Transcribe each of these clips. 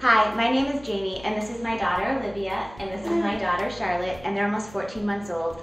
Hi, my name is Jamie, and this is my daughter Olivia, and this is my daughter Charlotte, and they're almost 14 months old.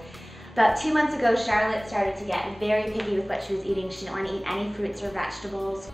About two months ago, Charlotte started to get very picky with what she was eating. She didn't want to eat any fruits or vegetables.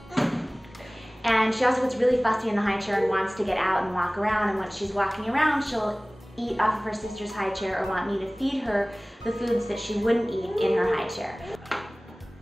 And she also gets really fussy in the high chair and wants to get out and walk around. And once she's walking around, she'll eat off of her sister's high chair or want me to feed her the foods that she wouldn't eat in her high chair.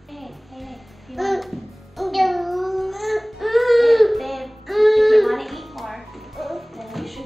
Hey, hey, hey.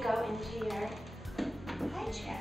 Go into your high chair.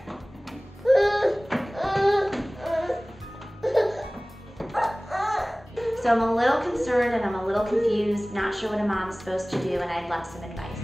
So I'm a little concerned and I'm a little confused, not sure what a mom's supposed to do, and I'd love some advice.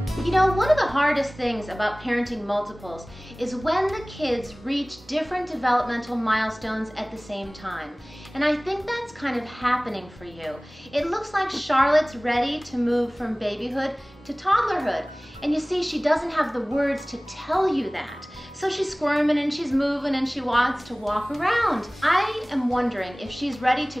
You know, one of the hardest things about parenting multiples is when the kids reach different developmental milestones at the same time. And I think that's kind of happening for you. It looks like Charlotte's ready to move from babyhood to toddlerhood. And you see, she doesn't have the words to tell you that. So she's squirming and she's moving and she wants to walk around. I am wondering if she's ready to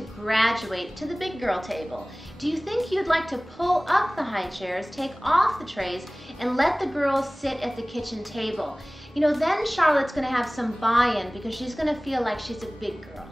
graduate to the big girl table. Do you think you'd like to pull up the high chairs, take off the trays, and let the girls sit at the kitchen table? You know, then Charlotte's gonna have some buy-in because she's gonna feel like she's a big girl.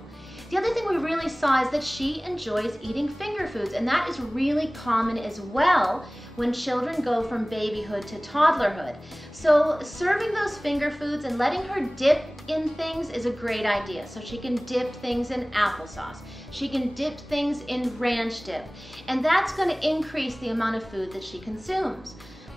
The other thing we really saw is that she enjoys eating finger foods, and that is really common as well when children go from babyhood to toddlerhood. So serving those finger foods and letting her dip in things is a great idea. So she can dip things in applesauce. She can dip things in ranch dip. And that's gonna increase the amount of food that she consumes.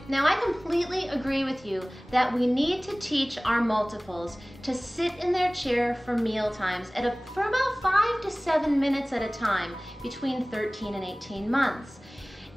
Now I completely agree with you that we need to teach our multiples to sit in their chair for meal times at a, for about five to seven minutes at a time between 13 and 18 months.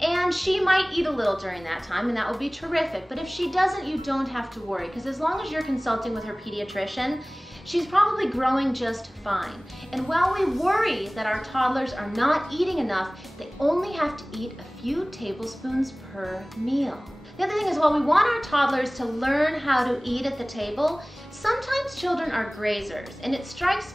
And she might eat a little during that time and that would be terrific. But if she doesn't, you don't have to worry because as long as you're consulting with her pediatrician, she's probably growing just fine. And while we worry that our toddlers are not eating enough, they only have to eat a few tablespoons per meal. The other thing is while we want our toddlers to learn how to eat at the table, sometimes children are grazers and it strikes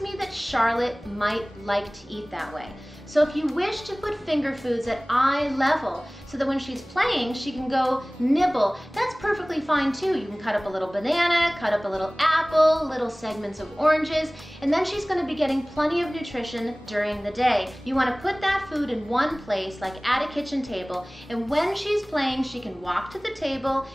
me that Charlotte might like to eat that way. So if you wish to put finger foods at eye level so that when she's playing she can go nibble, that's perfectly fine too. You can cut up a little banana, cut up a little apple, little segments of oranges, and then she's gonna be getting plenty of nutrition during the day. You wanna put that food in one place, like at a kitchen table, and when she's playing, she can walk to the table,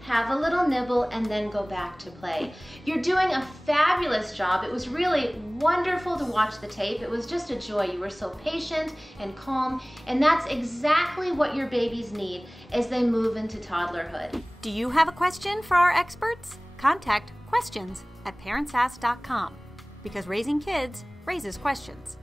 have a little nibble, and then go back to play. You're doing a fabulous job. It was really wonderful to watch the tape. It was just a joy. You were so patient and calm. And that's exactly what your babies need as they move into toddlerhood. Do you have a question for our experts? Contact questions at parentsask.com because raising kids raises questions.